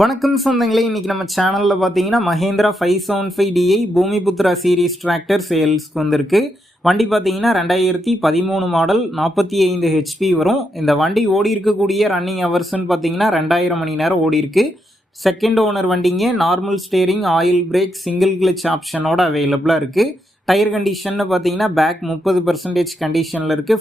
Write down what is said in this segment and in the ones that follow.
வணக்கம் சொந்தங்களே இன்றைக்கி நம்ம சேனலில் பார்த்தீங்கன்னா Mahindra five seven five DI Bhoomiputra series tractor சேல்ஸ்க்கு வந்திருக்கு. வண்டி பார்த்தீங்கன்னா ரெண்டாயிரத்தி பதிமூணு மாடல் நாற்பத்தி ஐந்து ஹெச்பி வரும். இந்த வண்டி ஓடி இருக்கக்கூடிய ரன்னிங் ஹவர்ஸ்னு பார்த்தீங்கன்னா ரெண்டாயிரம் மணி நேரம் ஓடி இருக்குது செகண்ட் ஓனர் வண்டிங்க normal steering oil brake single clutch ஆப்ஷனோட அவைலபிளாக இருக்குது டயர் கண்டிஷன்னு பார்த்தீங்கன்னா பேக் முப்பது பர்சன்டேஜ் கண்டிஷனில் இருக்குது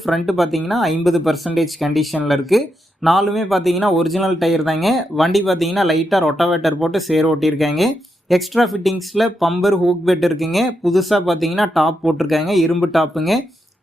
ஃப்ரண்ட்டு பார்த்தீங்கன்னா ஐம்பது பர்சன்டேஜ் கண்டிஷனில் இருக்குது நாலுமே பார்த்தீங்கன்னா ஒரிஜினல் டயர் தாங்க. வண்டி பார்த்தீங்கன்னா லைட்டாக ரொட்டவேட்டர் போட்டு சேர் ஓட்டியிருக்காங்க. எக்ஸ்ட்ரா ஃபிட்டிங்ஸில் பம்பர் ஹூக் பெட் இருக்குங்க. புதுசாக பார்த்தீங்கன்னா டாப் போட்டிருக்காங்க. இரும்பு டாப்புங்க.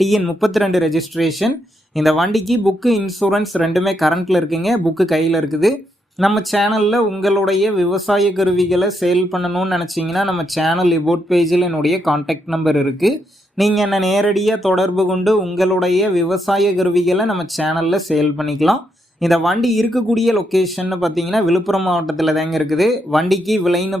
டிஎன் முப்பத்தி ரெண்டு ரெஜிஸ்ட்ரேஷன் இந்த வண்டிக்கு புக்கு இன்சூரன்ஸ் ரெண்டுமே கரண்ட்டில் இருக்குங்க. புக்கு கையில் இருக்குது. நம்ம சேனலில் உங்களுடைய விவசாய கருவிகளை சேல் பண்ணணும்னு நினச்சிங்கன்னா நம்ம சேனல் இபோட் பேஜில் என்னுடைய காண்டாக்ட் நம்பர் இருக்குது நீங்கள் என்னை நேரடியாக தொடர்பு கொண்டு உங்களுடைய விவசாய கருவிகளை நம்ம சேனலில் சேல் பண்ணிக்கலாம். இந்த வண்டி இருக்கக்கூடிய லொக்கேஷன்னு பார்த்தீங்கன்னா விழுப்புரம் மாவட்டத்தில் தாங்க இருக்குது. வண்டிக்கு விலைன்னு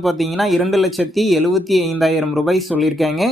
பார்த்தீங்கன்னா இரண்டு லட்சத்தி எழுபத்தி ஐந்தாயிரம் ரூபாய் சொல்லியிருக்காங்க.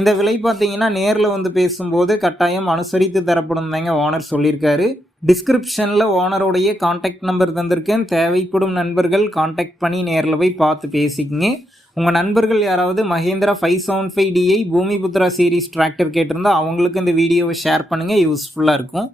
இந்த விலை பார்த்தீங்கன்னா நேரில் வந்து பேசும்போது கட்டாயம் அனுசரித்து தரப்படும் தாங்க ஓனர் சொல்லியிருக்காரு. டிஸ்கிரிப்ஷனில் ஓனருடைய காண்டாக்ட் நம்பர் தந்திருக்கேன். தேவைப்படும் நண்பர்கள் காண்டாக்ட் பண்ணி நேரில் போய் பார்த்து பேசிக்கங்க. உங்கள் நண்பர்கள் யாராவது Mahindra five seven five DI Bhoomiputra series tractor கேட்டிருந்தால் அவங்களுக்கு இந்த வீடியோவை ஷேர் பண்ணுங்கள் யூஸ்ஃபுல்லாக இருக்கும்.